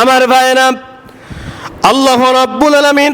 আমার ভাইরা আল্লাহ রাব্বুল আলামিন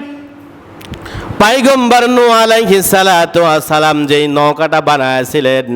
পাইগম্বর নূহ আলাইহিস সালাতু সালাম যেই নৌকাটা বানাইছিলেন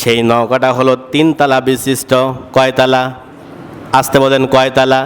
সেই নৌকাটা হলো তিনতলা বিশিষ্ট কয়তলা? আসতে বলেন কয়তলা?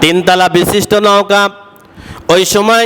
তিনতলা বিশিষ্ট নৌকা। ওই সময়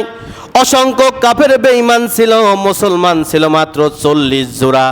অসংখ্য কাফের বেঈমান ছিল, মুসলমান ছিল মাত্র চল্লিশ জোড়া।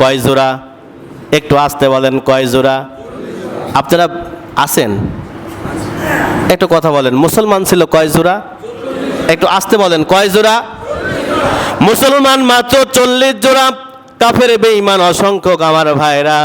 কয় জোড়া? একটু আসতে বলেন কয় জোড়া? আপনারা আছেন? একটু কথা বলেন। মুসলমান ছিল কয় জোড়া? একটু আসতে বলেন, কয় জোড়া? মুসলমান মাত্র চল্লিশ জোড়া। কাফের বেঈমান অসংখ্য আমার ভাইরা।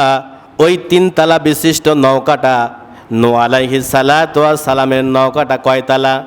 ওই তিনতলা বিশিষ্ট নৌকাটা, নো আলাইহি সালাত ওয়া সালামের নৌকাটা কয়তলা?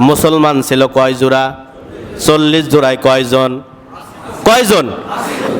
মুসলমান ছিল কয় জোড়া? চল্লিশ জোড়ায় কয়জন? কয়জন?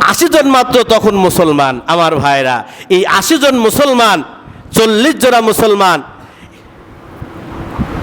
আশি জন মাত্র তখন মুসলমান, আমার ভাইরা। এই আশি জন মুসলমান, চল্লিশ জোড়া মুসলমান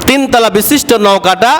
তিনতলা বিশিষ্ট নৌকাটা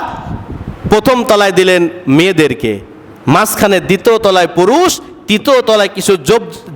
প্রথম তলায় দিলেন মেয়েদেরকে। মাঝখানে দ্বিতীয় তলায় পুরুষ, তৃতীয় তলায় কিছু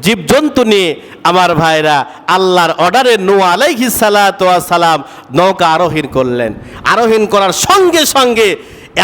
জীবজন্তু নিয়ে আমার ভাইরা আল্লাহর অর্ডারে নো আলাইহি সালাম নৌকা আরোহণ করলেন। আরোহীন করার সঙ্গে সঙ্গে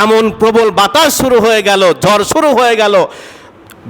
এমন প্রবল বাতাস শুরু হয়ে গেল, ঝড় শুরু হয়ে গেল।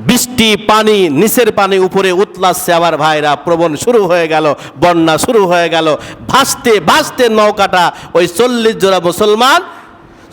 বৃষ্টি, পানি, নিচের পানি, উপরে উতলাচ্ছে আমার ভাইরা। প্রবণ শুরু হয়ে গেল, বন্যা শুরু হয়ে গেল। ভাসতে ভাসতে নৌকাটা ওই চল্লিশ জোড়া মুসলমান,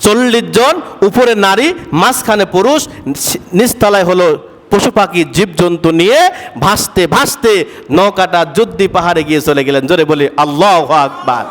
চল্লিশ জন উপরে নারী, মাঝখানে পুরুষ নিচ- নিচতলায় হলো পশু পাখি, জীবজন্তু নিয়ে ভাসতে ভাসতে নৌকাটা যুদ্ধি পাহাড়ে গিয়ে চলে গেলেন। জোরে বলি, আল্লাহ আকবার।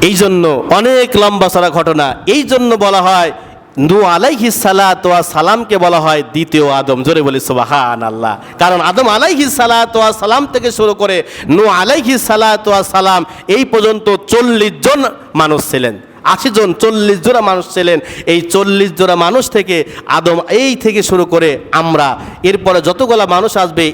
এই জন্য অনেক লম্বা চড়া ঘটনা। এই জন্য বলা হয় নু আলাইহি সালাত সালামকে বলা হয় দ্বিতীয় আদম। জোরে বলি সুবাহান আল্লাহ কারণ আদম আলাইহি সালাত সালাম থেকে শুরু করে নু আলাইহি সালাত সালাম এই পর্যন্ত চল্লিশ জন মানুষ ছিলেন। আশি জন, চল্লিশ জোড়া মানুষ ছিলেন। এই চল্লিশ জোড়া মানুষ থেকে আদম এই থেকে শুরু করে আমরা, এরপরে যতগুলা মানুষ আসবে,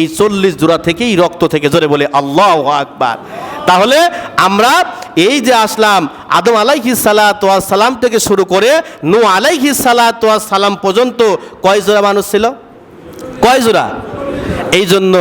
এই চল্লিশ জোড়া থেকেই রক্ত থেকে, জোরে বলে, আল্লাহ আকবার। তাহলে আমরা এই যে আসলাম, আদম আলাইহি সালাত সালাম থেকে শুরু করে নু আলাইহি সালাত সালাম পর্যন্ত কয় জোড়া মানুষ ছিল? কয় জোড়া? এই জন্য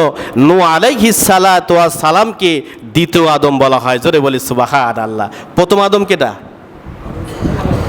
নু আলাইহি সালাত সালামকে দ্বিতীয় আদম বলা হয়। জোরে বলি সুবাহান আল্লাহ প্রথম আদম কেটা?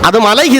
আদম আলাইহি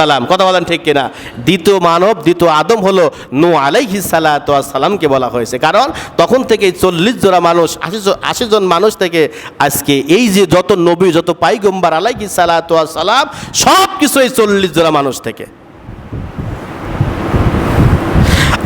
সালাম কথা বলেন ঠিক কিনা? দ্বিতীয় মানব, দ্বিতীয় আদম হলো নু আলাইহি সালামকে বলা হয়েছে। কারণ তখন থেকে চল্লিশ জোড়া মানুষ, আশি আশি জন মানুষ থেকে আজকে এই যে যত নবী, যত পাইগম্বার আলাইহি সালাম সব কিছু এই চল্লিশ জোড়া মানুষ থেকে।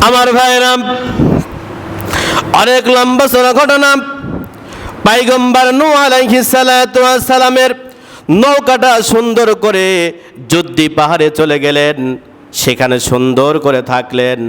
আমার ভাইরাম অনেক লম্বা চড়া ঘটনা। পাইগম্বার নু ওয়াস সালামের নৌকাটা সুন্দর করে যুদ্ধি পাহাড়ে চলে গেলেন, সেখানে সুন্দর করে থাকলেন।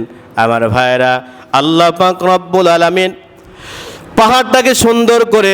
আমার ভাইরা, আল্লাহ পাক রব্বুল আলামিন পাহাড়টাকে সুন্দর করে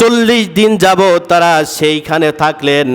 চল্লিশ দিন যাব তারা সেইখানে থাকলেন।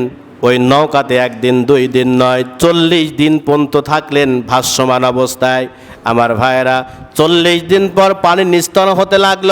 ওই নৌকাতে একদিন, দুই দিন নয়, চল্লিশ দিন পর্যন্ত থাকলেন ভাষ্যমান অবস্থায়। আমার ভাইয়েরা চল্লিশ দিন পর পানি নিস্তন হতে লাগল।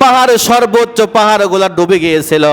পাহাড়ের সর্বোচ্চ পাহাড়গুলো ডুবে গিয়েছিল।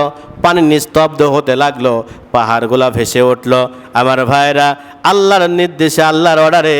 পানি নিস্তব্ধ হতে লাগল, পাহাড়গুলা ভেসে উঠল। আমার ভাইরা, আল্লাহর নির্দেশে, আল্লাহর অর্ডারে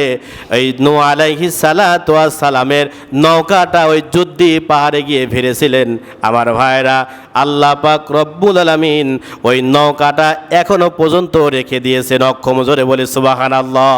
এই নু আলাইহি সালাতু ওয়াস সালামের নৌকাটা ওই যুদ্ধি পাহাড়ে গিয়ে ভিড়েছিলেন। আমার ভাইরা, আল্লাহ পাক রব্বুল আলামিন ওই নৌকাটা এখনও পর্যন্ত রেখে দিয়েছেন। অক্ষম জোরে বলে সুবাহান আল্লাহ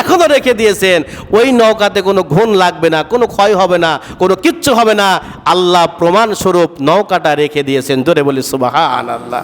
এখনও রেখে দিয়েছেন। ওই নৌকাতে কোনো ঘুণ লাগবে না, কোনো ক্ষয় হবে না, কোনো কিচ্ছু হবে না। আল্লাহ প্রমাণ স্বরূপ নৌকাটা রেখে দিয়েছেন। জোরে বলি সুবাহান আল্লাহ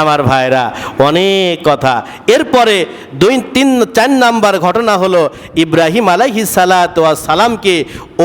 আমার ভাইরা, অনেক কথা। এরপরে দুই, তিন, চার নাম্বার ঘটনা হলো ইব্রাহিম আলাইহি সালাত ওয়া সালামকে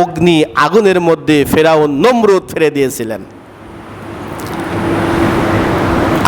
অগ্নি আগুনের মধ্যে ফেরাউন নমরুদ ফেলে দিয়েছিলেন।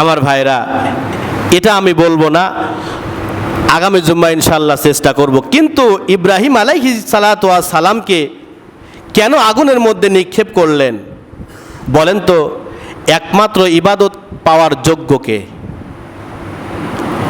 আমার ভাইরা, এটা আমি বলব না, আগামী জুম্মা ইনশাল্লাহ চেষ্টা করব। কিন্তু ইব্রাহিম আলাইহি সালাত ওয়া সালামকে কেন আগুনের মধ্যে নিক্ষেপ করলেন? বলেন তো। একমাত্র ইবাদত পাওয়ার যোগ্যকে।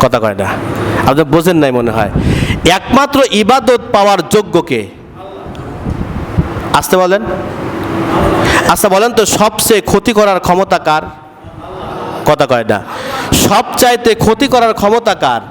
কথা কয় না। আপনি বোঝেন নাই মনে হয়। একমাত্র ইবাদত পাওয়ার যোগ্যকে। আসতে বলেন। আচ্ছা বলেন তো, সবচেয়ে ক্ষতি করার ক্ষমতা কার? কথা কয় না। সবচাইতে ক্ষতি করার ক্ষমতা কার?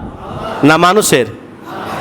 না মানুষের?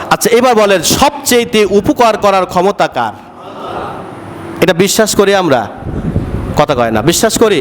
আচ্ছা এবার বলেন সবচেয়েতে উপকার করার ক্ষমতা কার? এটা বিশ্বাস করি আমরা। কথা কয় না, বিশ্বাস করি,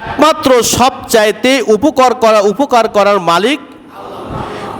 একমাত্র সবচাইতে উপকার করা, উপকার করার মালিক,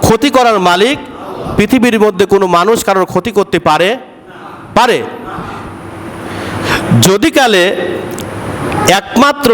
ক্ষতি করার মালিক, পৃথিবীর মধ্যে কোনো মানুষ কারোর ক্ষতি করতে পারে? পারে। যদি কালে একমাত্র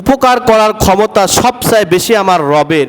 উপকার করার ক্ষমতা সবচেয়ে বেশি আমার রবের,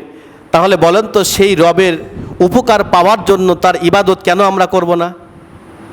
তাহলে বলেন তো সেই রবের উপকার পাওয়ার জন্য তার ইবাদত কেন আমরা করব না?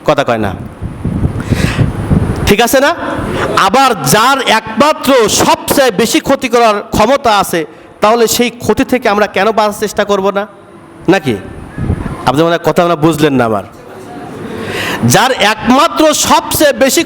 কথা কয় না। ঠিক আছে না? আবার যার একমাত্র সবচেয়ে বেশি ক্ষতি করার ক্ষমতা আছে, তাহলে সেই ক্ষতি থেকে আমরা কেন বাঁচার চেষ্টা করব না? নাকি? আপনি মনে কথা আমরা বুঝলেন না আমার। যার একমাত্র সবচেয়ে বেশি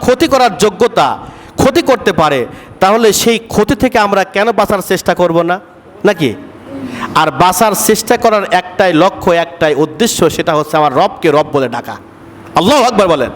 ক্ষতি করার যোগ্যতা ক্ষতি করতে পারে, তাহলে সেই ক্ষতি থেকে আমরা কেন বাঁচার চেষ্টা করব না? নাকি? আর বাঁচার চেষ্টা করার একটাই লক্ষ্য, একটাই উদ্দেশ্য, সেটা হচ্ছে আমার রবকে রব বলে ডাকা। আল্লাহ আকবার বলেন।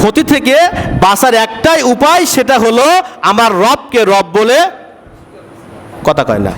ক্ষতি থেকে বাঁচার একটাই উপায় সেটা হলো আমার রবকে রব বলে কথা কয় না।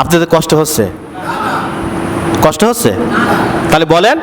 আপনাদের কষ্ট হচ্ছে? কষ্ট হচ্ছে? তাহলে বলেন,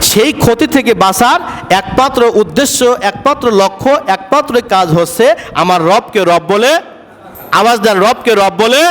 সেই ক্ষতি থেকে বাঁচার একমাত্র উদ্দেশ্য, একমাত্র লক্ষ্য, একমাত্র কাজ হচ্ছে আমার রবকে রব বলে, আওয়াজ দেন, রবকে রব বলে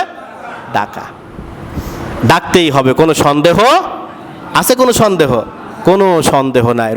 ডাকা। ডাকতেই হবে, কোনো সন্দেহ? আছে কোনো সন্দেহ? কোনো সন্দেহ নাই।